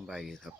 ำบายดีครับ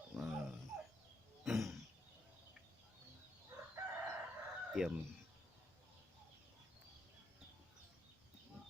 เตรียม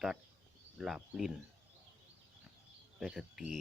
ตัดหลับลิ้นไปคตี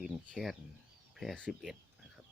ลิ้นแค้นแพร่สิบเอ็ดนะครับ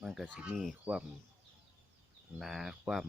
มันก็สิมีความหนาความ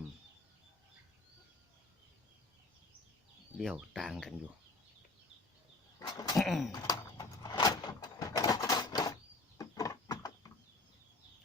เลี้ยวต่างกันอยู่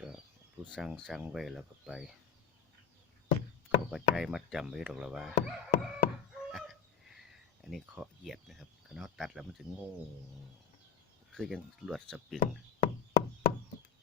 ก็ผู้ สั่งสั่งไว้แล้วก็ไป เขาก็ใจมัดจำไว้หรอกละว่า อันนี้เคาะเหยียดนะครับขนาดตัดแล้วมันจะโง่คือยังหลวดสปริง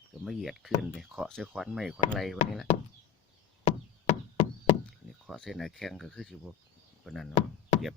ก็ไม่เหยียดขึ้นเลยเคาะใส่ควันไม่ควันไรวันนี้ละนี่เคาะใส่หนาแข้งก็คือสิบปานนั้นเนาะเหยียบ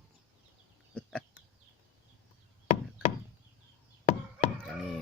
อันนี้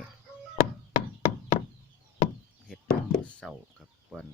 เฮ็ดน้ำเศร้าครับวัน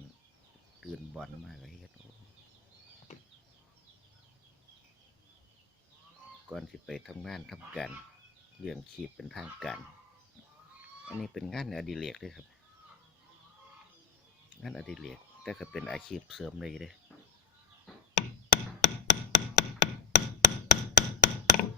ตื่นบอลมาก็เฮ็ดก่อนที่ไปทำงานทำการเรื่องขีดเป็นทางการ อันนี้เป็นงานอดิเรกเลยครับ งานอดิเรกแต่ก็เป็นอาชีพเสริมเลยเด้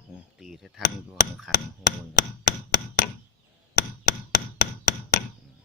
อืมตีถ้าทันดวงขันหูมึงครับอืม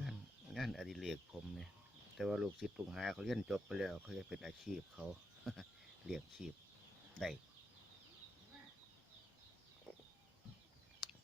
งานงานอ ดิเรกผมเนี่ย แต่ว่าลูกศิษย์ลูกหาเขาเรียนจบไปแล้วเขาจะเป็นอาชีพเขาเลี้ยงชีพได้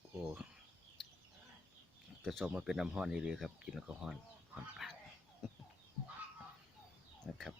โอ้จะสมมาเป็นน้ำห้อนนี่เลยครับ กินแล้วก็ห้อนห้อนปากนะครับ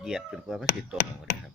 เหยียดเป็นกว่าพระสิตรงเลยครับ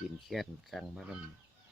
ดิน แค้นสั่งมาน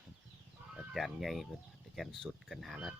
ำอาจารย์ใหญ่เพิ่นอาจารย์สุดกันหารัด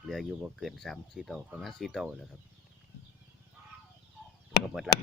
เหลืออยู่บ่เกินสามสี่เตาประมาณสี่เตาแล้วครับก็หมดละ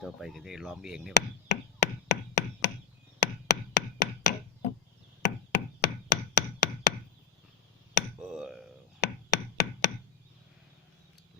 ต่อไปก็ได้ล้อมเองเนี่ย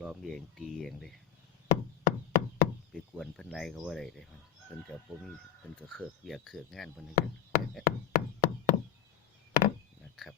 ล้อมเองตีเองเลยไปกวนเพิ่นไรก็ว่าอะไรเลย พิ่นกับผมเพิ่นก็เคิกอยากเคิกงานเพิ่นให้กันนะครับ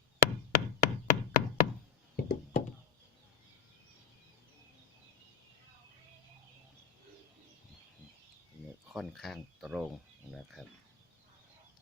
เนี่ยค่อนข้างตรงนะครับ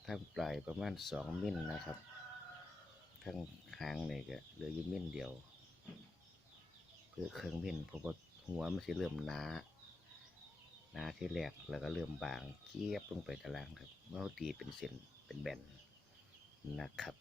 ทั้งปลายประมาณสองมิลนะครับทั้งหางนี่ก็เหลืออยู่มิลเดียวเพื่อเครื่องมิลเพราะว่าหัวมันสิเริ่มหนา หนาที่แรกแล้วก็เริ่มบางเกียบลงไปตารางครับเมื่อตีเป็นเส้นเป็นแบนนะครับ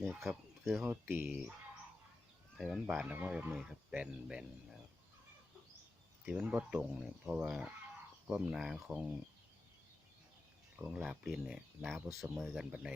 นี่ครับคือเขาตีไทยมันบาดนะว่าแบบนี้ครับแบนแบนนะครับที่มันบ่ตรงเนี่ยเพราะว่าความหนาของของลาบเปลี่ยนเนี่ยหนาบ่เสมอกันปานใด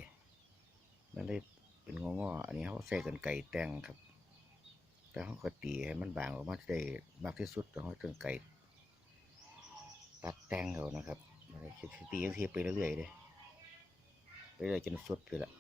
มันเลย เป็นงอๆอันนี้เขาใส่กันไก่แต่งครับ แต่เขาก็ตีให้มันบางออกมาได้มากที่สุดแต่เขาต้องไก่ตัดแต่งเขานะครับมันเลยคิดตียังทีไปเรื่อยๆเลยไปเรื่อยจนสุดเลยล่ะ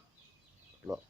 เลาะ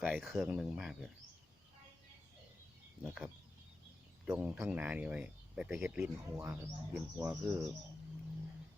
ไก่เครื่องหนึ่งมากเลยนะครับตรงทั้งหนานี่ไว้ไปแตะเฮ็ดลิ้นหัวครับลิ้นหัวคือ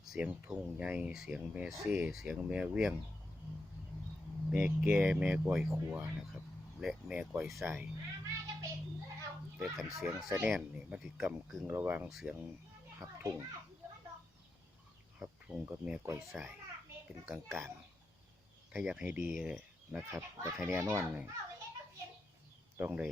เสียงทุ่งใหญ่เสียงแม่เซ่เสียงแม่เวียง ม่แก่แม่ก้อยขัวนะครับ และแม่ก้อยใส่แต่กันเสียงสะแนนนี่มันสิกำกึ่งระว่างเสียงฮับทุ่งฮับทุ่งกับแม่ก้อยใส่เป็นกลางๆ ถ้าอยากให้ดีนะครับอยากให้แน่นอนนี่ต้องได้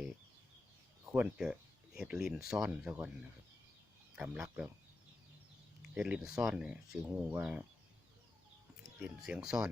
ควรจะเฮ็ดลินซ่อนซะก่อนนะครับตำลักแล้วเฮ็ดลินซ่อนเนี่ยสิฮู้ว่าลินเสียงซ่อน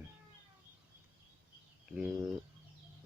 หรือ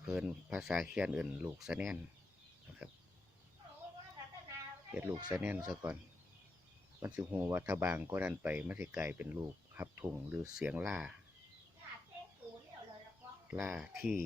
เพิ่นภาษาเขียนอื่นลูกสะแนนนะครับเฮ็ดลูกสะแนนซะก่อนมันสิฮู้ว่าถ้าบางก็ดันไปมันสิกลายเป็นลูกหับถุงหรือเสียงล่า ล่าที่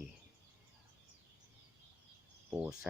โปรไซ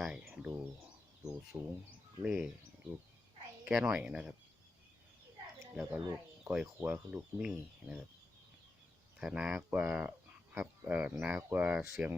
ดูดูสูงเล่ลูกแก่หน่อยนะครับ แล้วก็ลูกก้อยขัวคือลูกมี่นะครับถ้านากว่า ครับเอ่อหนากว่าเสียง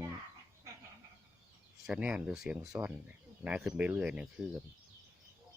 สะแนนหรือเสียงซ่อนเนี่ยหนาขึ้นไปเรื่อยเนี่ยคือ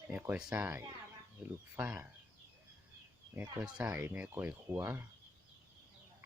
แม่ก้อยส้ายลูกฟ้า แม่ก้อยส้ายแม่ก้อยขัว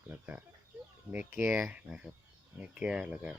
แล้วก็แม่แก่นะครับแม่แก่แล้วก็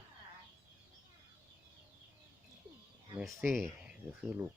แม่เซ่ก็คือลูก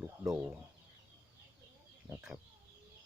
ลูกโดนะครับ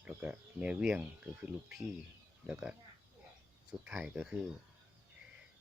แล้วก็แม่เวียงก็คือลูกที่ แล้วก็สุดท้ายก็คือ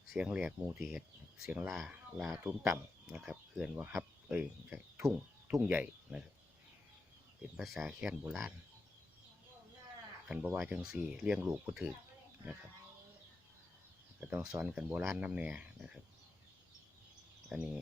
เสียงแหลกมูที่เห็ดเสียงลาลาตุ้มต่ำนะครับเพื่อนว่าฮับเอ้ยใช่ทุ่งทุ่งใหญ่นะครับเป็นภาษาแค้นโบราณกันบวาจังสี่เลี้ยงลูกผู้ถือนะครับก็ต้องสอนกันโบราณน้ำแน่นะครับอันนี้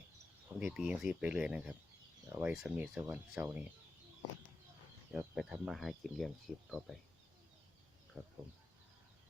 ผมที่ตีจังสี่ไปเลยนะครับเอาไว้สมิสวรรค์เสาร์นี้เดี๋ยวไปทำมาหากินเลี้ยงชีพต่อไปครับผม